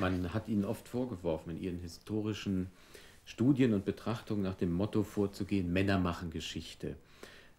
Man hat Ihnen oft vorgeworfen, in Ihren historischen Studien und Betrachtungen nach dem Motto vorzugehen, Männer machen Geschichte.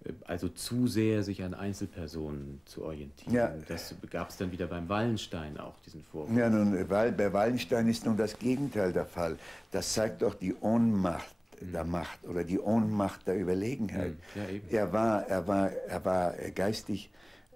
Äh, also zu sehr sich an Einzelpersonen zu orientieren. Ja. Das gab es dann wieder beim Wallenstein auch, diesen Vorwurf. Ja, nun, bei Wallenstein ist nun das Gegenteil der Fall. Das zeigt doch die Ohnmacht mhm. der Macht oder die Ohnmacht der Überlegenheit. Mhm. Ja, er, war, er, war, er war geistig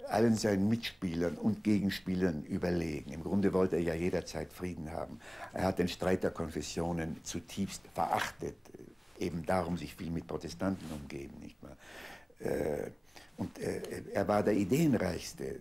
allen seinen Mitspielern und Gegenspielern überlegen. Im Grunde wollte er ja jederzeit Frieden haben. Er hat den Streit der Konfessionen zutiefst verachtet, eben darum sich viel mit Protestanten umgeben, nicht wahr? Äh, und äh, er war der Ideenreichste. Äh,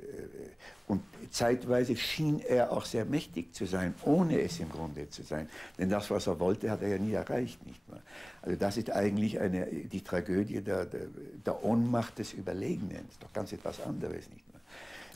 und zeitweise schien er auch sehr mächtig zu sein, ohne es im Grunde zu sein. Denn das, was er wollte, hat er ja nie erreicht. Nicht mehr. Also das ist eigentlich eine, die Tragödie der, der, der Ohnmacht des Überlegenen. Das ist doch ganz etwas anderes. Nicht mehr.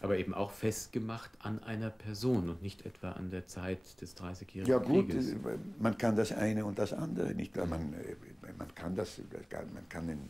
Aber eben auch festgemacht an einer Person und nicht etwa an der Zeit des 30-jährigen Ja gut, Krieges. man kann das eine und das andere nicht. Man, man kann das, man kann den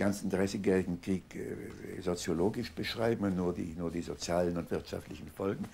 ganzen Dreißigjährigen Krieg äh, soziologisch beschreiben und nur die, nur die sozialen und wirtschaftlichen Folgen.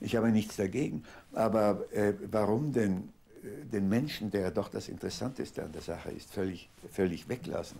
Ich habe nichts dagegen. Aber äh, warum denn äh, den Menschen, der doch das Interessanteste an der Sache ist, völlig, völlig weglassen?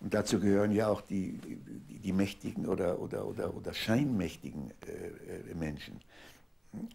Und dazu gehören ja auch die, die, die mächtigen oder, oder, oder, oder scheinmächtigen äh, äh, Menschen.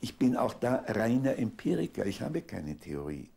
Ich bin auch da reiner Empiriker, ich habe keine Theorie.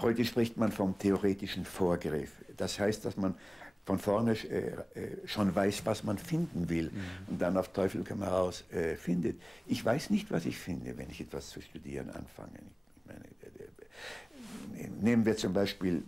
Heute spricht man vom theoretischen Vorgriff. Das heißt, dass man von vorne äh, äh, schon weiß, was man finden will mhm. und dann auf Teufel komm heraus äh, findet. Ich weiß nicht, was ich finde, wenn ich etwas zu studieren anfange. Meine, nehmen wir zum Beispiel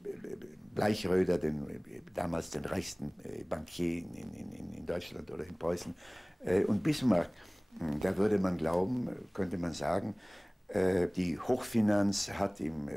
Bleichröder, den, damals den reichsten Bankier in, in, in, Deutschland oder in Preußen, und Bismarck. Hm, da würde man glauben, könnte man sagen, die Hochfinanz hat im äh,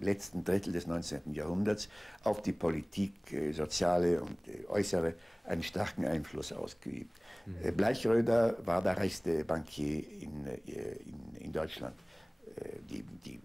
letzten Drittel des 19. Jahrhunderts auf die Politik, äh, soziale und äußere, einen starken Einfluss ausgeübt. Mhm. Bleichröder war der reichste Bankier in, in, in Deutschland. Die, die,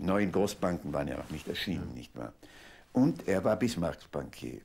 neuen Großbanken waren ja noch nicht erschienen, ja. nicht wahr? Und er war Bismarcks Bankier.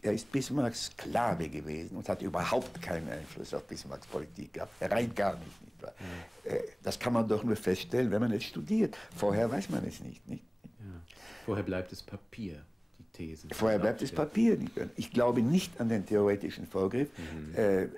Er ist Bismarcks Sklave gewesen und hat überhaupt keinen Einfluss auf Bismarcks Politik gehabt. Rein gar nicht. nicht wahr? Mhm. Das kann man doch nur feststellen, wenn man es studiert. Vorher weiß man es nicht. nicht? Ja. Vorher bleibt es Papier, die These. Vorher bleibt es Papier. Ich glaube nicht an den theoretischen Vorgriff. Mhm. Äh,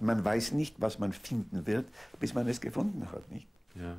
man weiß nicht, was man finden wird, bis man es gefunden hat. Nicht? Ja.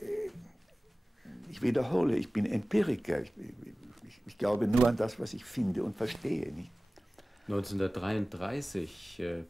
Äh, ich wiederhole, ich bin Empiriker. Ich, ich, glaube nur an das, was ich finde und verstehe. Nicht? 1933, äh,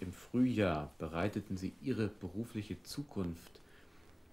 im Frühjahr, bereiteten Sie Ihre berufliche Zukunft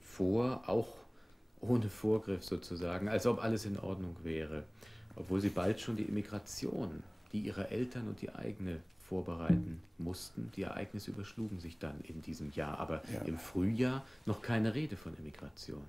vor, auch ohne Vorgriff sozusagen, als ob alles in Ordnung wäre, obwohl Sie bald schon die Immigration, die Ihrer Eltern und die eigene vorbereiten mussten. Die Ereignisse überschlugen sich dann in diesem Jahr, aber ja. im Frühjahr noch keine Rede von Immigration.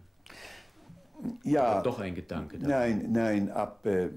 Ja, doch ein Gedanke. Dabei. Nein, nein, ab, äh,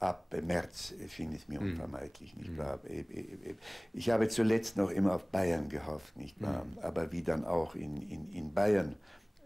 ab März schien es mir mhm. unvermeidlich, nicht mhm. wahr? Äh, äh, äh, ich habe zuletzt noch immer auf Bayern gehofft, nicht wahr? Mhm. Aber wie dann auch in, in, in Bayern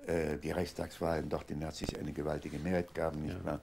äh, die Reichstagswahlen doch den Nazis eine gewaltige Mehrheit gaben, nicht ja. wahr?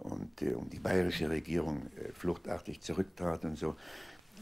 Und, äh, und die bayerische Regierung fluchtartig zurücktrat und so.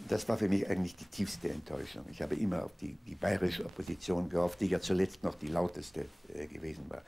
Das war für mich eigentlich die tiefste Enttäuschung. Ich habe immer auf die, die bayerische Opposition gehofft, die ja zuletzt noch die lauteste gewesen war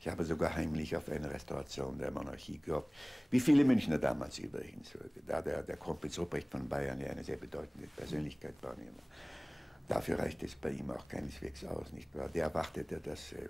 ich habe sogar heimlich auf eine Restauration der Monarchie gehofft. Wie viele Münchner damals übrigens, da der, der Kronprinz Ruprecht von Bayern ja eine sehr bedeutende Persönlichkeit war. Dafür reicht es bei ihm auch keineswegs aus, nicht wahr? Der erwartete, dass, äh,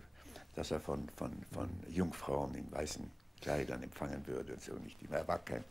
dass er von, von, von Jungfrauen in weißen Kleidern empfangen würde und so nicht. Er war kein,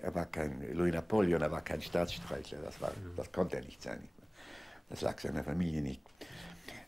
er war kein Louis Napoleon, er war kein Staatsstreicher, das, war, das konnte er nicht sein. Nicht das lag seiner Familie nicht.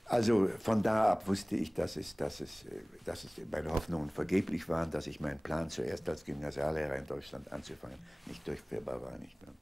Also von da ab wusste ich, dass es, dass, es, dass es meine Hoffnungen vergeblich waren, dass ich meinen Plan zuerst als Gymnasiallehrer in Deutschland anzufangen nicht durchführbar war. Nicht mehr.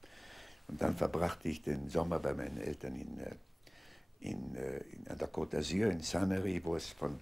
Und dann verbrachte ich den Sommer bei meinen Eltern in, äh, in, äh, in, an der Côte d'Azur, in Sanary, wo es von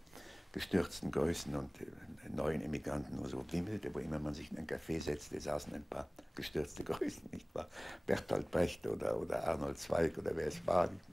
gestürzten Größen und äh, neuen Immigranten nur so wimmelte, wo immer man sich in ein Café setzte, saßen ein paar gestürzte Größen, nicht wahr? Bertolt Brecht oder, oder Arnold Zweig oder wer es war. Nicht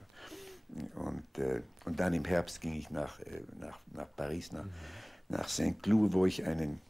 und, äh, und dann im Herbst ging ich nach, äh, nach, nach Paris, nach, mhm. nach Saint-Cloud, wo ich einen,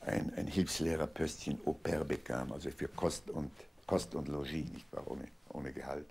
ein, ein Hilfslehrerpöstchen Au pair bekam, also für Kost und, Kost und Logis, nicht wahr, ohne, ohne Gehalt.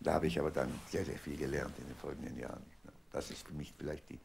Da habe ich aber dann sehr, sehr viel gelernt in den folgenden Jahren. das ist für mich vielleicht die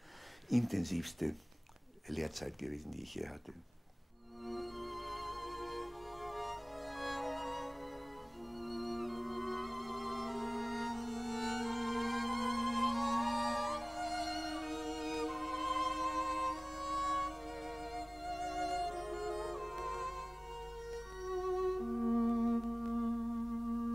intensivste Lehrzeit gewesen, die ich je hatte.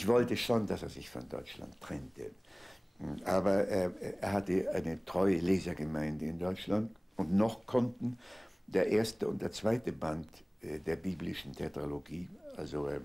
Ich wollte schon, dass er sich von Deutschland trennte. Aber er, er hatte eine treue Lesergemeinde in Deutschland und noch konnten der erste und der zweite Band äh, der biblischen Tetralogie, also äh,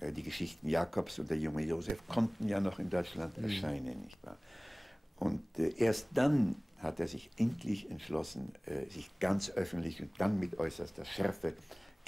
äh, die Geschichten Jakobs und der junge Josef, konnten ja noch in Deutschland mhm. erscheinen, nicht wahr? Und erst dann hat er sich endlich entschlossen, sich ganz öffentlich und dann mit äußerster Schärfe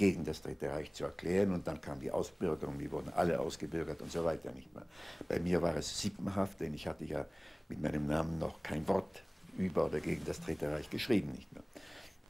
gegen das Dritte Reich zu erklären. Und dann kam die Ausbürgerung, die wurden alle ausgebürgert und so weiter nicht mehr. Bei mir war es sippenhaft, denn ich hatte ja mit meinem Namen noch kein Wort über oder gegen das Dritte Reich geschrieben nicht mehr.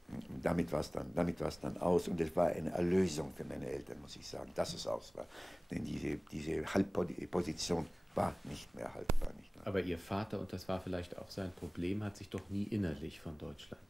Und damit war es dann, dann aus und es war eine Erlösung für meine Eltern, muss ich sagen, dass es aus war. Denn diese, diese Halbposition war nicht mehr haltbar. Nicht mehr. Aber Ihr Vater, und das war vielleicht auch sein Problem, hat sich doch nie innerlich von Deutschland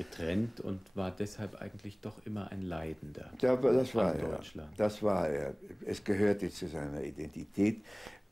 getrennt und war deshalb eigentlich doch immer ein Leidender. Ja, das war er. Das war er. Es gehörte zu seiner Identität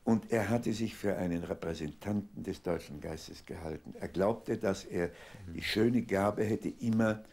und er hatte sich für einen Repräsentanten des deutschen Geistes gehalten. Er glaubte, dass er mhm. die schöne Gabe hätte, immer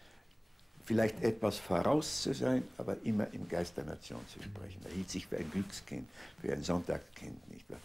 vielleicht etwas voraus zu sein, aber immer im Geist der Nation zu sprechen. Er hielt sich für ein Glückskind, für ein Sonntagskind, nicht wahr?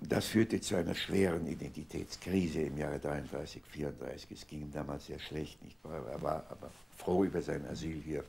Das führte zu einer schweren Identitätskrise im Jahre 33, 34. Es ging ihm damals sehr schlecht. Nicht? Er war aber froh über sein Asyl hier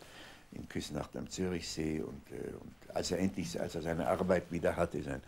in Küsnacht am Zürichsee und, äh, und, als er endlich, als er seine Arbeit wieder hatte, sein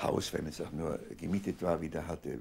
Haus, wenn es auch nur gemietet war, wieder hatte, äh,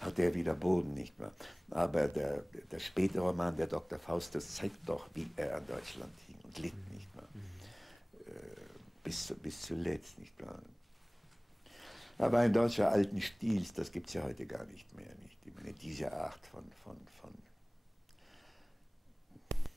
hatte er wieder Boden, nicht wahr? Aber der, der späte Roman, der Dr. Faustus, zeigt doch, wie er an Deutschland hing und litt, nicht wahr? Äh, bis, bis zuletzt, nicht wahr? Aber ein deutscher alten Stils, das gibt es ja heute gar nicht mehr. Nicht? Ich meine, diese Art von, von, von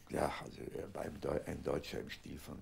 ja, also er war ein Deutscher im Stil von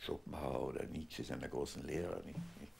Schopenhauer oder Nietzsche, seiner großen Lehrer. Nicht, nicht.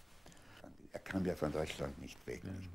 Er kam ja von Deutschland nicht weg. Nicht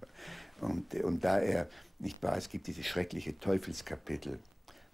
und, und da er, nicht wahr, es gibt dieses schreckliche Teufelskapitel,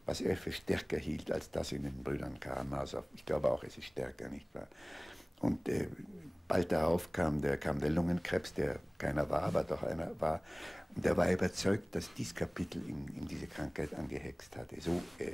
was er für stärker hielt als das in den Brüdern Karamasow. Ich glaube auch, es ist stärker, nicht wahr? Und äh, bald darauf kam der, kam der Lungenkrebs, der keiner war, aber doch einer war. Und er war überzeugt, dass dieses Kapitel ihm, diese Krankheit angehext hatte. So, äh, äh,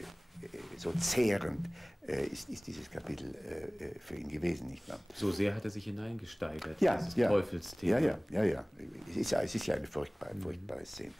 so zehrend äh, ist, ist, dieses Kapitel äh, äh, für ihn gewesen, nicht wahr? So sehr hat er sich hineingesteigert, ja, dieses ja, Teufelsthema. Ja, ja, ja, ja. Es ist, es ist ja eine furchtbare, mhm. furchtbare Szene.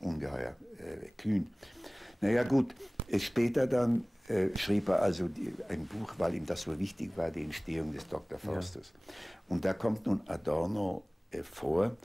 Ungeheuer äh, kühn. Naja, gut, später dann äh, schrieb er also die, ein Buch, weil ihm das so wichtig war, die Entstehung des Dr. Faustus. Ja. Und da kommt nun Adorno äh, vor,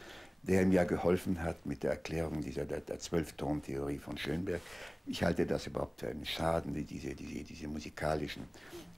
der ihm ja geholfen hat mit der Erklärung dieser der, der Zwölfton-Theorie von Schönberg. Ich halte das überhaupt für einen Schaden, diese, diese, diese musikalischen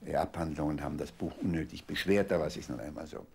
äh, Abhandlungen haben das Buch unnötig beschwert, aber es ist nun einmal so.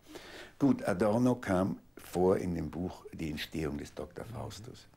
Gut, Adorno kam vor in dem Buch Die Entstehung des Dr. Faustus.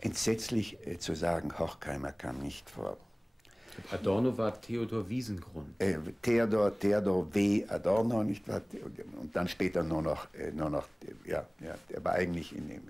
Entsetzlich äh, zu sagen, Horkheimer kam nicht vor. Adorno war Theodor Wiesengrund. Äh, Theodor, Theodor W. Adorno, nicht wahr? Und dann später nur noch, äh, nur noch ja, ja, der war eigentlich in dem,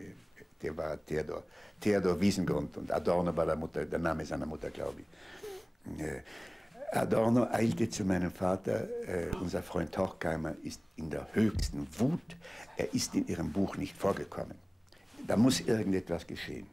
der war Theodor, Theodor Wiesengrund und Adorno war der, Mutter, der Name seiner Mutter, glaube ich. Äh, Adorno eilte zu meinem Vater, äh, unser Freund Horkheimer ist in der höchsten Wut, er ist in ihrem Buch nicht vorgekommen. Da muss irgendetwas geschehen.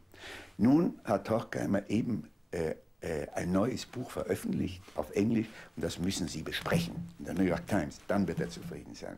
Nun hat Horkheimer eben äh, äh, ein neues Buch veröffentlicht auf Englisch und das müssen Sie besprechen in der New York Times. Dann wird er zufrieden sein.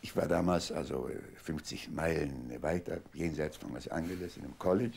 Ich war damals also 50 äh, Meilen weiter, jenseits von Los Angeles, in einem College.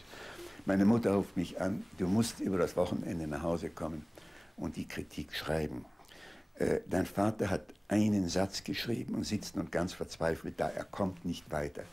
Meine Mutter ruft mich an, du musst über das Wochenende nach Hause kommen und die Kritik schreiben. Äh, dein Vater hat einen Satz geschrieben und sitzt nun ganz verzweifelt da, er kommt nicht weiter.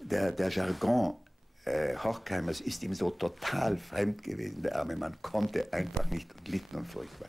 Der, der Jargon äh, Horkheimers ist ihm so total fremd gewesen. Der arme Mann konnte einfach nicht und litt nun furchtbar.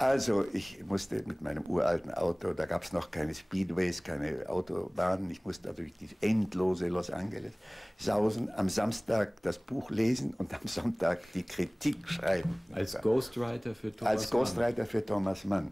Also ich musste mit meinem uralten Auto, da gab es noch keine Speedways, keine Autobahnen, ich musste durch die endlose Los Angeles sausen, am Samstag das Buch lesen und am Sonntag die Kritik schreiben. Als Ghostwriter für Thomas Als Ghostwriter für Thomas Mann.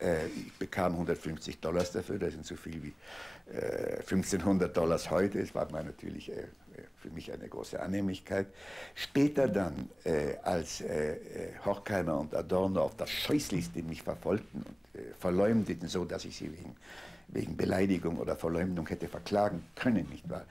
Äh, ich bekam 150 Dollars dafür, das sind so viel wie 1500 äh, Dollars heute. Es war mir natürlich äh, für mich eine große Annehmlichkeit. Später dann, als Horkheimer und Adorno auf das Scheußlichste mich verfolgten und verleumdeten, so dass ich sie wegen, wegen Beleidigung oder Verleumdung hätte verklagen können, nicht wahr?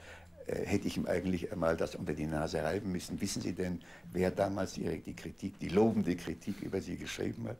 hätte ich ihm eigentlich einmal das unter die Nase reiben müssen. Wissen Sie denn, wer damals die, die Kritik, die lobende Kritik über Sie geschrieben hat?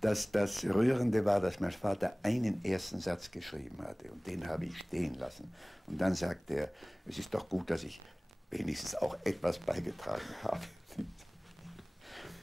dass das Rührende war, dass mein Vater einen ersten Satz geschrieben hatte und den habe ich stehen lassen. Und dann sagte er, es ist doch gut, dass ich wenigstens auch etwas beigetragen habe.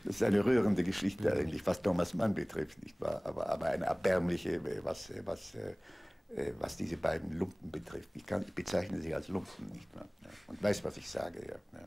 Das ist eine rührende Geschichte eigentlich, was Thomas Mann betrifft, nicht wahr? Aber, aber eine erbärmliche, was, was, äh, was diese beiden Lumpen betrifft. Ich, kann, ich bezeichne sie als Lumpen, nicht wahr? Und weiß, was ich sage, ja.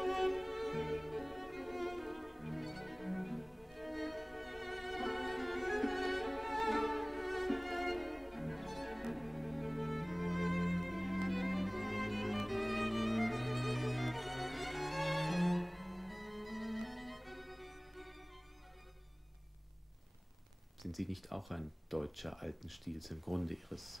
Sie nicht auch ein Deutscher alten Stils im Grunde Ihres?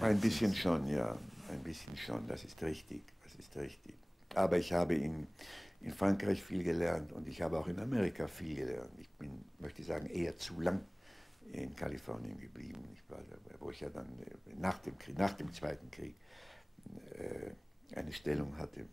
Ein bisschen schon, ja. Ein bisschen schon, das ist richtig. Das ist richtig. Aber ich habe in, in Frankreich viel gelernt und ich habe auch in Amerika viel gelernt. Ich bin, möchte sagen, eher zu lang in Kalifornien geblieben, war, wo ich ja dann äh, nach dem, Krieg, nach dem Zweiten Krieg äh, eine Stellung hatte.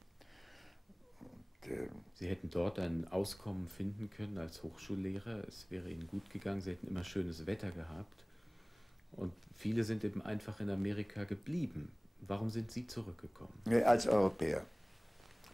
Äh, Sie hätten dort ein Auskommen finden können als Hochschullehrer. Es wäre Ihnen gut gegangen. Sie hätten immer schönes Wetter gehabt. Und viele sind eben einfach in Amerika geblieben. Warum sind Sie zurückgekommen? Als Europäer.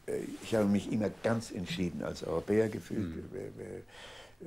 Äh, ich habe mich immer ganz entschieden als Europäer gefühlt. Mhm.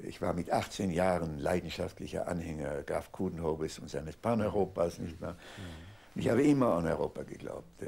Ich war mit 18 Jahren leidenschaftlicher Anhänger Graf Kudenhobes und seines Pan-Europas, nicht wahr? Mhm. Ich habe immer an Europa geglaubt.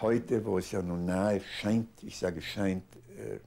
Heute, wo es ja nun nahe scheint, ich sage scheint, äh,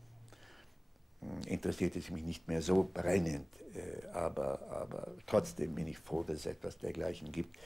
interessiert es mich nicht mehr so brennend, äh, aber, aber trotzdem bin ich froh, dass es etwas dergleichen gibt.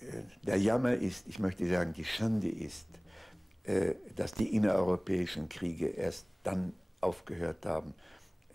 Äh, der Jammer ist, ich möchte sagen, die Schande ist, äh, dass die innereuropäischen Kriege erst dann aufgehört haben,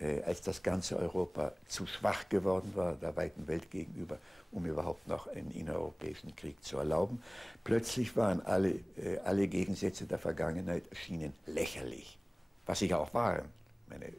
äh, als das ganze Europa zu schwach geworden war, der weiten Welt gegenüber, um überhaupt noch einen innereuropäischen Krieg zu erlauben. Plötzlich waren alle, äh, alle Gegensätze der Vergangenheit erschienen lächerlich, was sie auch waren. Meine,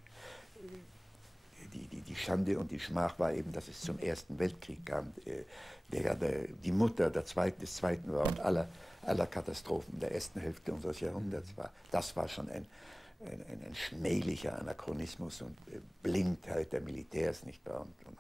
die, die, die Schande und die Schmach war eben, dass es zum Ersten Weltkrieg kam, äh, der, der die Mutter der Zweiten, des Zweiten war und aller, aller Katastrophen der ersten Hälfte unseres Jahrhunderts war. Das war schon ein, ein, ein, ein schmählicher Anachronismus und äh, Blindheit der Militärs, nicht wahr? Und, und,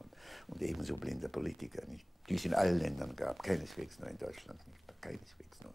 und ebenso blinder Politiker, nicht? Die es in allen Ländern gab, keineswegs nur in Deutschland, nicht wahr? Keineswegs nur.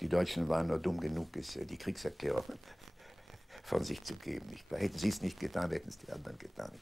Die Deutschen waren nur dumm genug, es, äh, die Kriegserklärung von sich zu geben, nicht wahr? Hätten sie es nicht getan, hätten es die anderen getan.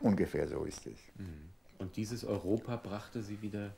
Ungefähr so ist es. Mhm. Und dieses Europa brachte sie wieder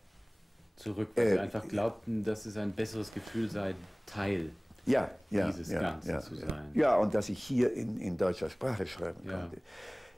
zurück, weil äh, sie einfach glaubten, dass es ein besseres Gefühl sei, Teil ja, ja, dieses ja, Ganze ja, zu sein. Ja, und dass ich hier in, in deutscher Sprache schreiben konnte.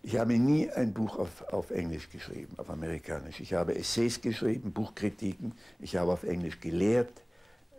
Ich habe nie ein Buch auf, auf Englisch geschrieben, auf Amerikanisch. Ich habe Essays geschrieben, Buchkritiken. Ich habe auf Englisch gelehrt,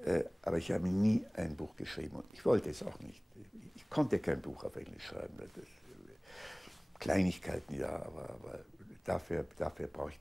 äh, aber ich habe nie ein Buch geschrieben. Und ich wollte es auch nicht. Ich konnte kein Buch auf Englisch schreiben. Das, Kleinigkeiten, ja, aber, aber dafür, dafür brauchte,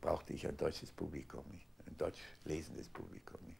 brauchte ich ein deutsches Publikum nicht, ein deutsch lesendes Publikum nicht.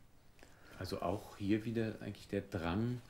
Also auch hier wieder eigentlich der Drang,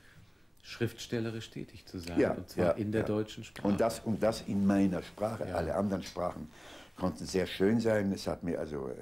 schriftstellerisch tätig zu sein, ja, und zwar ja, in der ja. deutschen Sprache. Und das, und das in meiner Sprache. Alle anderen Sprachen konnten sehr schön sein. Es hat mir also... Äh,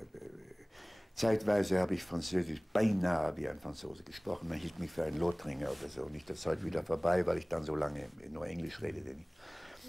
Zeitweise habe ich Französisch beinahe wie ein Franzose gesprochen. Man hielt mich für einen Lothringer oder so. Nicht, das ist heute wieder vorbei, weil ich dann so lange nur Englisch rede.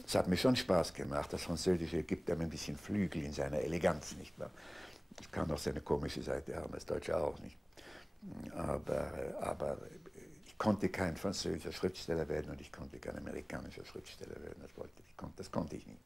Es hat mir schon Spaß gemacht. Das Französische gibt einem ein bisschen Flügel in seiner Eleganz, nicht wahr? Es kann auch seine komische Seite haben, das Deutsche auch nicht. Aber, aber ich konnte kein französischer Schriftsteller werden und ich konnte kein amerikanischer Schriftsteller werden. Das, wollte, ich, das konnte ich nicht.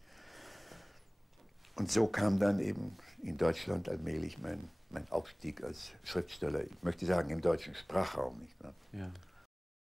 Und so kam dann eben in Deutschland allmählich mein, mein Aufstieg als Schriftsteller, ich möchte sagen im deutschen Sprachraum. Nicht wahr? Ja.